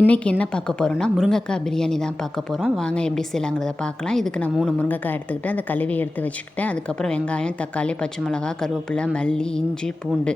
இன்றைக்கி என்ன பார்க்க போகிறோன்னா முருங்கைக்காய் பிரியாணி தான் பார்க்க போகிறோம் வாங்க எப்படி செய்யலாங்கிறத பார்க்கலாம். இதுக்கு நான் மூணு முருங்கைக்காய் எடுத்துக்கிட்டு அந்த கழுவி எடுத்து வச்சுக்கிட்டேன். அதுக்கப்புறம் வெங்காயம் தக்காளி பச்சை மிளகா கருவேப்பிலை மல்லி இஞ்சி பூண்டு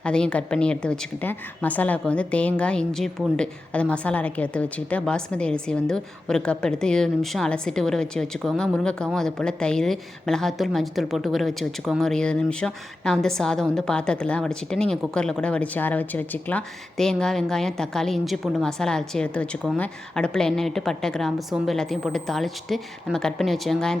அதையும் கட் பண்ணி எடுத்து வச்சுக்கிட்டேன். மசாலாவுக்கு வந்து தேங்காய் இஞ்சி பூண்டு அதை மசாலா அரைக்க எடுத்து வச்சுக்கிட்டேன். பாஸ்மதி அரிசி வந்து ஒரு கப் எடுத்து இருபது நிமிஷம் அலசிட்டு ஊற வச்சு வச்சுக்கோங்க. முருங்கைக்காவும் அது போல் தயிர் மிளகாத்தூள் மஞ்சத்தூள் போட்டு ஊற வச்சு வச்சுக்கோங்க. ஒரு இருபது நிமிஷம். நான் வந்து சாதம் வந்து பாத்திரத்தில் தான் வடிச்சிட்டு நீங்கள் குக்கரில் கூட வடித்து ஆற வச்சு வச்சுக்கலாம். தேங்காய் வெங்காயம் தக்காளி இஞ்சி பூண்டு மசாலா அரைச்சி எடுத்து வச்சுக்கோங்க. அடுப்பில் எண்ணெய் விட்டு பட்டை கிராம்பு சோம்பு எல்லாத்தையும் போட்டு தாளிச்சிட்டு நம்ம கட் பண்ணி வச்சு வெங்காயம்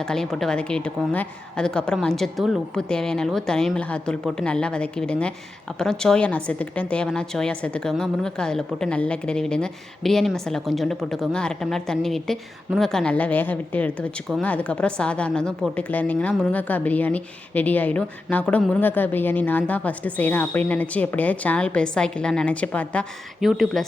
தக்காளியும் போட்டு வதக்கி விட்டுக்கோங்க. அதுக்கப்புறம் மஞ்சத்தூள் உப்பு தேவையான அளவு தனி மிளகாத்தூள் போட்டு நல்லா வதக்கி விடுங்க. அப்புறம் சோயா நான் சேர்த்துக்கிட்டேன். தேவைன்னா சோயா சேர்த்துக்கோங்க. முருங்கைக்காய் அதில் போட்டு நல்லா கிளறி விடுங்க. பிரியாணி மசாலா கொஞ்சோண்டு போட்டுக்கோங்க. அரை டம்ளர் தண்ணி விட்டு முருங்கைக்காய் நல்லா வேக விட்டு எடுத்து வச்சுக்கோங்க. அதுக்கப்புறம் சாதாரணதும் போட்டு கிளறினீங்கன்னா முருங்கைக்காய் பிரியாணி ரெடி ஆகிடும் நான் கூட முருங்கைக்காய் பிரியாணி நான் தான் ஃபஸ்ட்டு செய்கிறேன் அப்படின்னு நினச்சி எப்படியாவது சேனல் பெருசாக்கிடலாம்னு நினச்சி பார்த்தா யூடியூப்பில்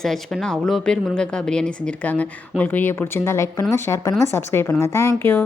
சர்ச் பண்ணால் அவ்வளோ பேர் முருங்கைக்காய் பிரியாணி செஞ்சுருக்காங்க. உங்களுக்கு வீடியோ பிடிச்சிருந்தா லைக் பண்ணுங்கள் ஷேர் பண்ணுங்கள் சப்ஸ்கிரைப் பண்ணுங்கள் தேங்க்யூ